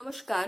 নমস্কার,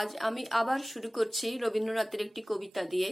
আজ আমি আবার শুরু করছি রবীন্দ্রনাথের একটি কবিতা দিয়ে।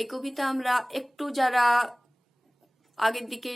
এই কবিতা আমরা একটু যারা আগের দিকে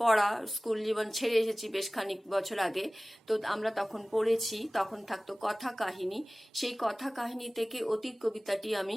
পড়া, স্কুল জীবন ছেড়ে এসেছি বেশ খানিক বছর আগে, তো আমরা তখন পড়েছি, তখন থাকতো কথা কাহিনী। সেই কথা কাহিনী থেকে অতীত কবিতাটি আমি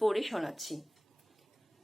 পড়ে শোনাচ্ছি।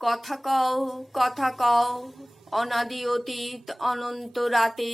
কথা কও কথা কও, অনাদি অতীত অনন্ত রাতে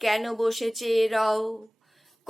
কেন বসেছে রও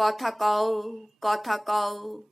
কথা কও কথা কও।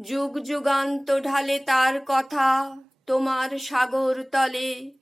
যুগ যুগান্ত ঢালে তার কথা, তোমার সাগর তলে।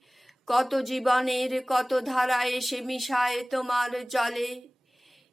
কত জীবনের কত ধারা এসে মিশায় তোমার জলে।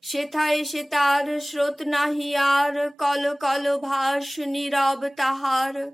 সেথায় সে তার স্রোত নাহি, আর কল কল ভাস নীরব তাহার।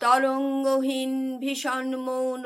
তরঙ্গহীন ভীষণ মৌন,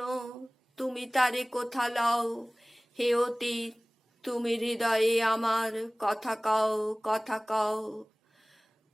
তুমি তারে কোথা লও? হে অতীত তুমি হৃদয়ে আমার কথা কও কথা কও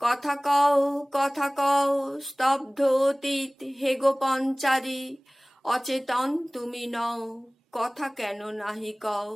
কথা কও কথা কও, স্তব্ধ অতীত হে গোপঞ্চারী অচেতন তুমি নও, কথা কেন নাহি কও?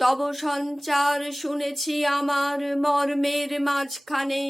তব সঞ্চার শুনেছি আমার মর্মের মাঝখানে,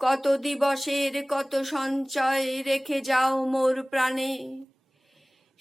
কত দিবসের কত সঞ্চয় রেখে যাও মোর প্রাণে।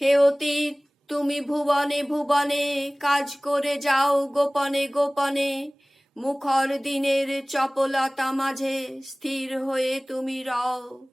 হে অতীত তুমি ভুবনে ভুবনে কাজ করে যাও গোপনে গোপনে। মুখর দিনের চপলতা মাঝে স্থির হয়ে তুমি রও।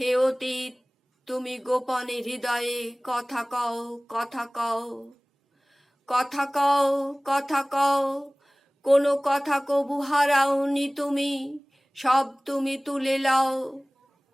হে অতীত, তুমি গোপনে হৃদয়ে কথা কও কথা কও। কথা কও কথা কও, কোনো কথা কবু হারাওনি তুমি, সব তুমি তুলে লও।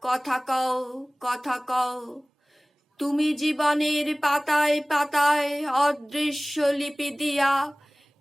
কথা কও কথা কও। তুমি জীবনের পাতায় পাতায় অদৃশ্য লিপি দিয়া,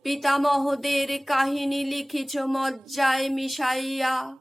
পিতামহদের কাহিনী লিখিছ মজ্জায় মিশাইয়া।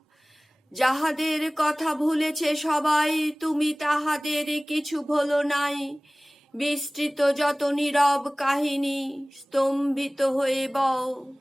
যাহাদের কথা ভুলেছে সবাই, তুমি তাহাদের কিছু ভুলো নাই। বিস্তৃত যত নীরব কাহিনী স্তম্ভিত হয়ে বও।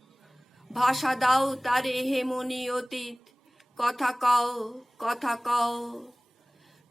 ভাষা দাও তারে হেমনি অতীত, কথা কও কথা কও।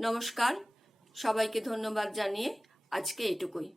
নমস্কার। সবাইকে ধন্যবাদ জানিয়ে আজকে এটুকুই